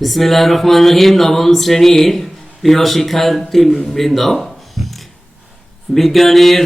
বিসমিল্লাহ রহমান রহিম, নবম শ্রেণির প্রিয় শিক্ষার্থীবৃন্দ। বিজ্ঞানের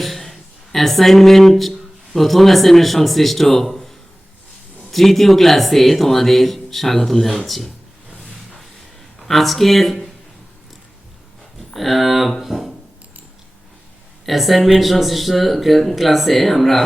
অ্যাসাইনমেন্ট প্রথম অ্যাসাইনমেন্ট সংশ্লিষ্ট তৃতীয় ক্লাসে তোমাদের স্বাগতম জানাচ্ছি। আজকের অ্যাসাইনমেন্ট সংশ্লিষ্ট ক্লাসে আমরা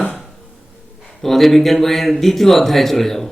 তোমাদের বিজ্ঞান বইয়ের দ্বিতীয় অধ্যায়ে চলে যাব।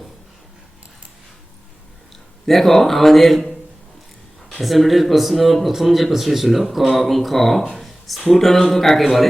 দেখো, আমাদের অ্যাসাইনমেন্টের প্রশ্ন, প্রথম যে প্রশ্ন ছিল, ক এবং খ স্ফুটনাঙ্ক কাকে বলে?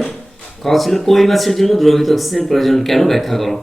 খ ছিল কই মাছের জন্য দ্রবিত অক্সিজেন প্রয়োজন কেন ব্যাখ্যা করো।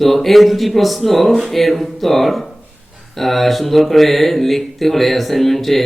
তো এই দুটি প্রশ্ন এর উত্তর সুন্দর করে লিখতে হলে অ্যাসাইনমেন্টে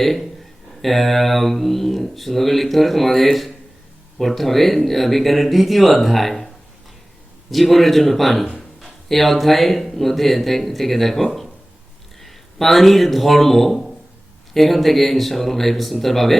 সুন্দর করে লিখতে হলে তোমাদের পড়তে হবে বিজ্ঞানের দ্বিতীয় অধ্যায়, জীবনের জন্য পানি। এই অধ্যায়ের মধ্যে থেকে দেখো। পানির ধর্ম এখান থেকে ইনশাআল্লাহ তোমরা এই প্রশ্ন পাবে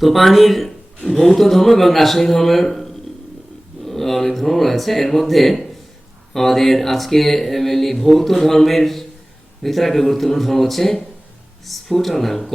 তো পানির ভৌত ধর্ম এবং রাসায়নিক ধর্মের অনেক ধর্ম রয়েছে। এর মধ্যে আমাদের আজকে mainly ভৌত ধর্মের ভিতরে একটা গুরুত্বপূর্ণ ধর্ম হচ্ছে স্ফুটনাঙ্ক।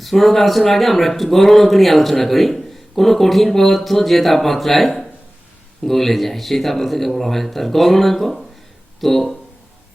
স্ফুটনাঙ্ক আলোচনার আগে আমরা একটু গলনাঙ্ক নিয়ে আলোচনা করি। কোনো কঠিন পদার্থ যে তাপমাত্রায় গলে যায়, সেই তাপমাত্রাকে বলা হয় তার গলনাঙ্ক। তো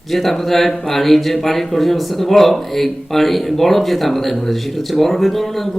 যে তাপমাত্রায় পানির যে, পানির কঠিন অবস্থা তো বরফ এই পানি, বরফ যে তাপমাত্রায় যায় সেটা হচ্ছে বরফের গলনাঙ্ক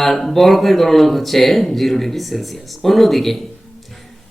আর বরফের গলনাঙ্ক হচ্ছে জিরো ডিগ্রি সেলসিয়াস। অন্যদিকে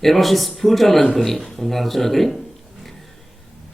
এরপর সে স্ফুটনাঙ্ক নিয়ে আমরা আলোচনা করি।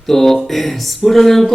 তো স্ফুটনাঙ্ক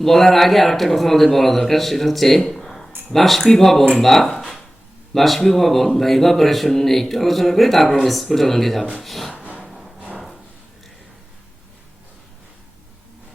বলার আগে আরেকটা কথা আমাদের বলা দরকার, সেটা হচ্ছে বাষ্পীভবন বা বাষ্পীভবন বা ইভাপোরেশন নিয়ে একটু আলোচনা করি তারপর আমরা স্ফুটনাঙ্কে যাব।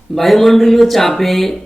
বায়ুমণ্ডলীয় চাপে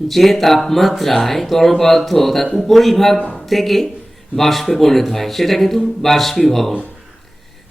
যে তাপমাত্রায় তরল পদার্থ তার উপরিভাগ থেকে বাষ্পে পরিণত হয়, সেটা কিন্তু বাষ্পীভবন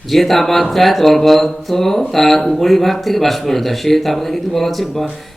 যে তাপমাত্রায় তরল পদার্থ তার উপরিভাগ থেকে বাষ্পে হয় সেই তাপমাত্রা কিন্তু বলা হচ্ছে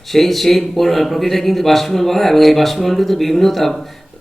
সেই সেই পর- প্রক্রিয়াটা কিন্তু বাষ্পীভবন বলা হয় এবং এই বাষ্পীভবন কিন্তু বিভিন্ন তাপ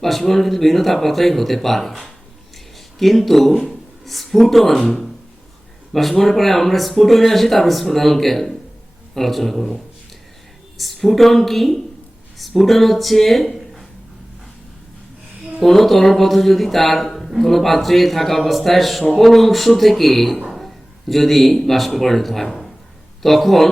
বাষ্পীভবন কিন্তু বিভিন্ন তাপমাত্রায় হতে পারে। কিন্তু স্ফুটন বাষ্পীভবনের পরে আমরা স্ফুটনে আসি, তারপর স্ফুটনকে আলোচনা করব। স্ফুটন কি? স্ফুটন হচ্ছে কোনো তরল পদার্থ যদি তার কোনো পাত্রে থাকা অবস্থায় সকল অংশ থেকে যদি বাষ্পে পরিণত হয়, তখন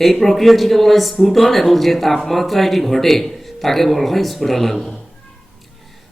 এই প্রক্রিয়াটিকে বলা হয় স্ফুটন এবং যে তাপমাত্রা এটি ঘটে তাকে বলা হয় স্ফুটনাঙ্ক।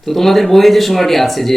তো তোমাদের বইয়ে যে সময়টি আছে যে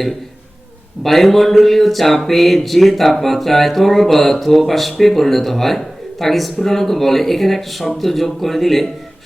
বায়ুমণ্ডলীয় চাপে যে তাপমাত্রায় তরল পদার্থ বাষ্পে পরিণত হয় তাকে স্ফুটনাঙ্ক বলে, এখানে একটা শব্দ যোগ করে দিলে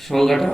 সংজ্ঞাটা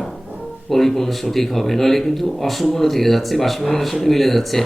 পরিপূর্ণ সঠিক হবে। নইলে কিন্তু অসম্পূর্ণ থেকে যাচ্ছে, বাষ্পীভবনের সাথে মিলে যাচ্ছে।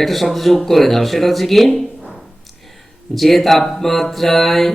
একটা শব্দ যোগ করে দাও, সেটা হচ্ছে কি? যে তাপমাত্রায়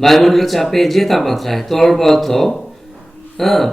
বায়ুমণ্ডলীয় চাপে যে তাপমাত্রায় তরল পদার্থ হ্যাঁ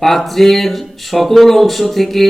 পাত্রের সকল অংশ থেকে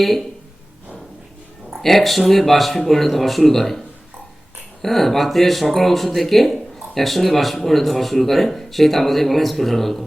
একসঙ্গে বাষ্পে পরিণত হওয়া শুরু করে। হ্যাঁ পাত্রের সকল অংশ থেকে একসঙ্গে বাষ্পে পরিণত হওয়া শুরু করে, সেই তাপমাত্রায় বলা হয় স্ফুটনাঙ্ক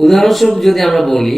উদাহরণস্বরূপ যদি আমরা বলি,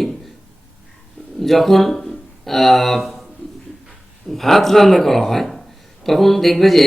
যখন ভাত রান্না করা হয়, তখন দেখবে যে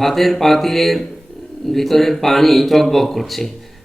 ভাতের পাতিলের ভিতরের পানি টকবক করছে।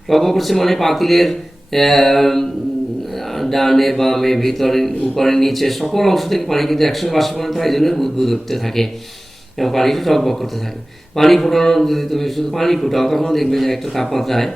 টকবক করছে মানে পাতিলের ডানে বামে, ভিতরে, উপরে, নিচে সকল অংশ থেকে পানি কিন্তু একসঙ্গে বাষ্পীভূত হয়, এই জন্য বুদবুদ উঠতে থাকে। এবং পানিটা টকবক করতে থাকে। পানি ফোটানো যদি তুমি শুধু পানি ফোটাও তখন দেখবে যে একটা তাপমাত্রায়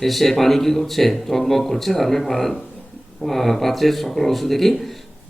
এসে পানি কী করছে টকবক করছে। তারপরে পা- পাত্রের সকল অংশ থেকেই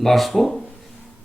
বাষ্প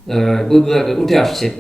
আহ, উঠে আসছে।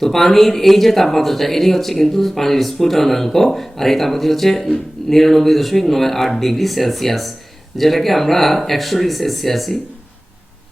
তো পানির এই যে তাপমাত্রাটা এটি হচ্ছে কিন্তু পানির স্ফুটনাঙ্ক। আর এই তাপমাত্রা হচ্ছে নিরানব্বই দশমিক নয় আট ডিগ্রি সেলসিয়াস যেটাকে আমরা একশো ডিগ্রি সেলসিয়াসই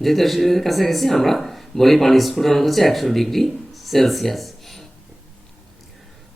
যেহেতু কাছাকাছি আমরা বলি পানির স্ফুটনাঙ্ক হচ্ছে একশো ডিগ্রি সেলসিয়াস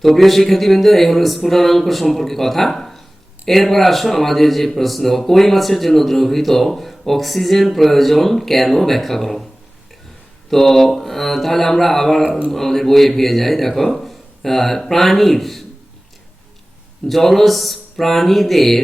তো প্রিয় শিক্ষার্থীবৃন্দ, এই হলো স্ফুটনাঙ্ক সম্পর্কে কথা। এরপর আসো আমাদের যে প্রশ্ন, কই মাছের জন্য দ্রবীত অক্সিজেন প্রয়োজন কেন ব্যাখ্যা করো। তো তাহলে আমরা আবার আমাদের বইয়ে ফিরে যাই, দেখো। প্রাণীর, জলজ প্রাণীদের,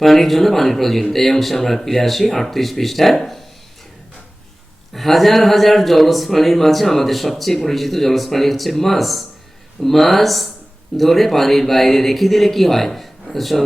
প্রাণীর জন্য পানির প্রয়োজন। এই অংশে আমরা ফিরে আসি আটত্রিশ পৃষ্ঠায়। হাজার হাজার জলজ প্রাণীর মাঝে আমাদের সবচেয়ে পরিচিত জলজ প্রাণী হচ্ছে মাছ। মাছ ধরে পানির বাইরে রেখে দিলে কি হয়?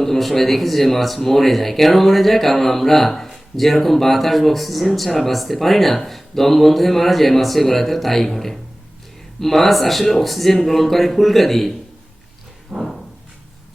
তোমরা সবাই দেখেছ যে মাছ মরে যায়। কেন মরে যায়? কারণ আমরা যেরকম বাতাস অক্সিজেন ছাড়া বাঁচতে পারি না, দম বন্ধ হয়ে মারা যায়, মাছের গোড়াতে তাই ঘটে। মাছ আসলে অক্সিজেন গ্রহণ করে ফুলকা দিয়ে।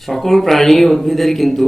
সকল প্রাণী উদ্ভিদের কিন্তু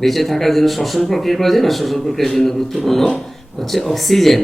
বেঁচে থাকার জন্য শ্বসন প্রক্রিয়া প্রয়োজন, আর শ্বসন প্রক্রিয়ার জন্য গুরুত্বপূর্ণ হচ্ছে অক্সিজেন।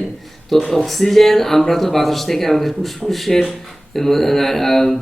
তো অক্সিজেন আমরা তো বাতাস থেকে আমাদের ফুসফুসের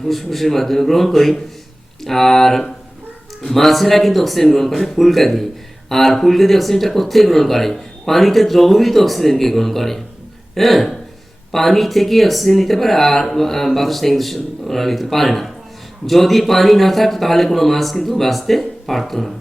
ফুসফুসের মাধ্যমে গ্রহণ করি। আর মাছেরা কিন্তু অক্সিজেন গ্রহণ করে, ফুলকা দিয়ে। আর ফুলকা দিয়ে অক্সিজেনটা কোথায় গ্রহণ করে? পানিতে দ্রবীভূত অক্সিজেনকে গ্রহণ করে হ্যাঁ? পানি থেকে অক্সিজেন নিতে পারে আর বাতাস থেকে ওরা নিতে পারে না। যদি পানি না থাকতো তাহলে কোনো মাছ কিন্তু বাঁচতে পারতো না।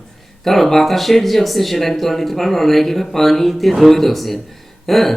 কারণ বাতাসের যে অক্সিজেন, সেটা কিন্তু ওরা নিতে পারে না। নেয় পানিতে দ্রবিত অক্সিজেন হ্যাঁ?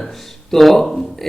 তো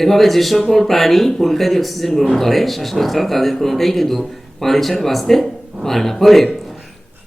এভাবে যে সকল প্রাণী ফুলকা দিয়ে অক্সিজেন গ্রহণ করে শ্বাসকষ্ট ছাড়া তাদের কোনোটাই কিন্তু পানি ছাড়া বাঁচতে পারে না। ফলে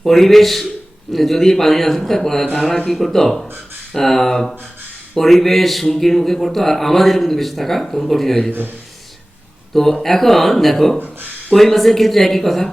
পরিবেশ যদি পানি না থাকতো তারা কি করতো? পরিবেশ হুমকির মুখে পড়তো আর আমাদের কিন্তু বেঁচে থাকা তখন কঠিন হয়ে যেত। তো এখন দেখো, কই মাছের ক্ষেত্রে একই কথা।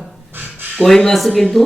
কই মাছও কিন্তু,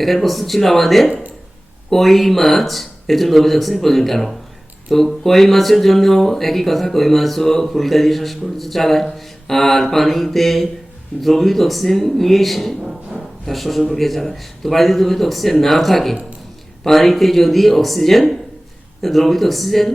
এখানে প্রস্তুত ছিল আমাদের, কই মাছ এর জন্য অভিযোগ প্রয়োজন কেন? তো কই মাছের জন্য একই কথা, কই মাছও ফুলকা দিয়ে শ্বাসকষ্ট চালায়। আর পানিতে দ্রবীভূত অক্সিজেন নিয়ে এসে তার শ্বসন প্রক্রিয়া চালায়। তো পানিতে দ্রবীভূত অক্সিজেন না থাকে, পানিতে যদি অক্সিজেন, দ্রবিত অক্সিজেন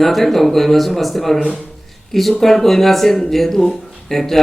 না থাকে, তখন কই মাছও বাঁচতে পারবে না। কিছুক্ষণ কই মাছের যেহেতু একটা,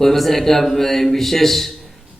কই মাছের একটা বিশেষ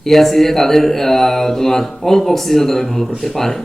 ইয়ে আছে যে তাদের তোমার অল্প অক্সিজেন তারা গ্রহণ করতে পারে।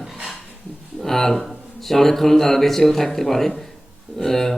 আর সে অনেকক্ষণ তারা বেঁচেও থাকতে পারে।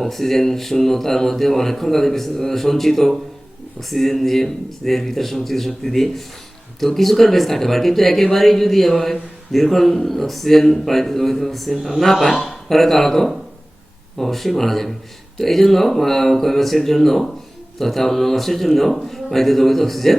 অক্সিজেন শূন্যতার মধ্যেও অনেকক্ষণ তাদের বেঁচে সঞ্চিত অক্সিজেন দিয়ে, দেহের ভিতরে সঞ্চিত শক্তি দিয়ে। তো কিছুক্ষণ বেঁচে থাকতে পারে, কিন্তু একেবারেই যদি এভাবে দীর্ঘক্ষণ অক্সিজেন, পানিতে দ্রবীভূত অক্সিজেন না পায়, তাহলে তারা তো অবশ্যই মারা যাবে। তো এই জন্য কই মাছের জন্য তথা অন্য মাছের জন্য পানিতে দ্রবিত অক্সিজেন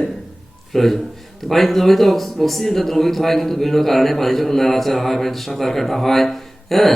প্রয়োজন। তো পানিতে দ্রবিত অক্সিজেনটা দ্রবিত হয় কিন্তু বিভিন্ন কারণে পানি যখন নাড়াচাড়া হয়, পানিতে সাঁতার কাটা হয় হ্যাঁ?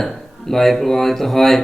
বায়ু প্রবাহিত হয়,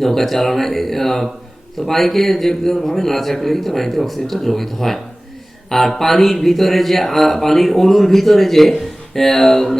নৌকা চালানো তো পানিকে যে ভাবে নাড়াচাড়া করলে কিন্তু পানিতে অক্সিজেনটা দ্রবীভূত হয়। আর পানির ভিতরে যে পানির অণুর ভিতরে যে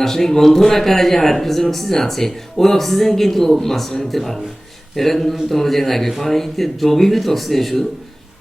রাসায়নিক বন্ধন আকারে যে হাইড্রোজেন অক্সিজেন আছে, ওই অক্সিজেন কিন্তু মাছরা নিতে পারে না। এটা কিন্তু তোমরা জেনে রাখবে, পানিতে দ্রবীভূত অক্সিজেন শুধু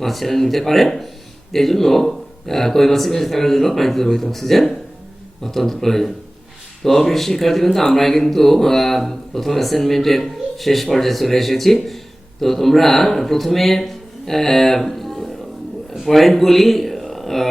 মাছেরা নিতে পারে। এই জন্য কই মাছের বেঁচে থাকার জন্য পানিতে দ্রবীভূত অক্সিজেন অত্যন্ত প্রয়োজন। তো শিক্ষার্থী কিন্তু আমরা কিন্তু প্রথম অ্যাসাইনমেন্টের শেষ পর্যায়ে চলে এসেছি। তো তোমরা প্রথমে পয়েন্টগুলি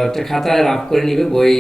একটা খাতায় রাফ করে নিবে, বই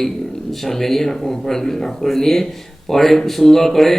সামনে নিয়ে পয়েন্টগুলি রাফ করে নিয়ে, পরে সুন্দর করে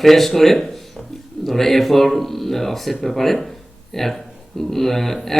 ফ্রেশ করে, তোমরা এ ফোর অফসেট পেপারে, এক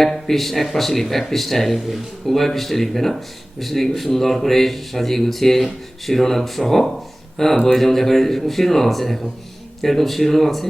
এক পিস এক পাশে লিখবে, এক পৃষ্ঠায় লিখবে, উভয় পৃষ্ঠে লিখবে না। পৃষ্ঠে লিখবে সুন্দর করে সাজিয়ে গুছিয়ে, শিরোনাম সহ। হ্যাঁ বই যেমন দেখো এরকম শিরোনাম আছে, দেখো। এরকম শিরোনাম আছে,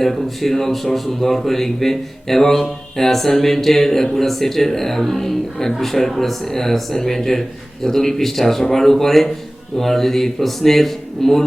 এরকম শিরোনাম সহ সুন্দর করে লিখবে এবং অ্যাসাইনমেন্টের পুরো সেটের বিষয়ের পুরো অ্যাসাইনমেন্টের যতগুলি পৃষ্ঠা সবার উপরে তোমার যদি প্রশ্নের মূল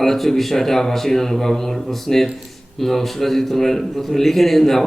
আলোচ্য বিষয়টা বা শিরোনাম বা মূল প্রশ্নের অংশটা যদি তোমরা প্রথমে লিখে নাও,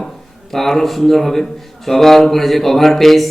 তা আরও সুন্দর হবে। সবার উপরে যে কভার পেজ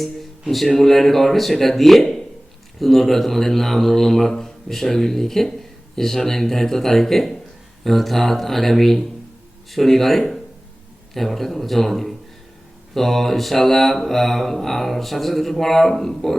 সেটা মূল্যায়নের কভার পেজ সেটা দিয়ে সুন্দর করে তোমাদের নাম, রোল নাম্বার বিষয়গুলি লিখে সেখানে নির্ধারিত তারিখে অর্থাৎ আগামী শনিবারে তোমরা জমা দিবে। তো ইনশাল্লাহ আর সাথে সাথে একটু পড়া,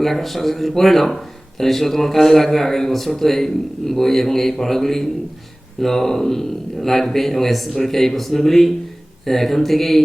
লেখার সাথে সাথে পড়ে নাও, তাহলে সেগুলো তোমার কাজে লাগবে আগামী বছর তো এই বই এবং এই পড়াগুলি লাগবে এবং এসএসসি পরীক্ষা এই প্রশ্নগুলি এখান থেকেই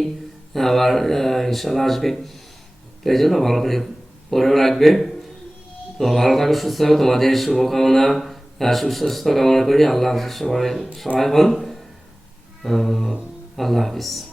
আবার ইনশাল্লাহ আসবে। তো এই জন্য ভালো করে পড়েও রাখবে। তো ভালো থাকো, সুস্থ থাকো, তোমাদের শুভকামনা। সুস্বাস্থ্য কামনা করি। আল্লাহ সবাই সহায় হন আল্লাহ হাফিজ।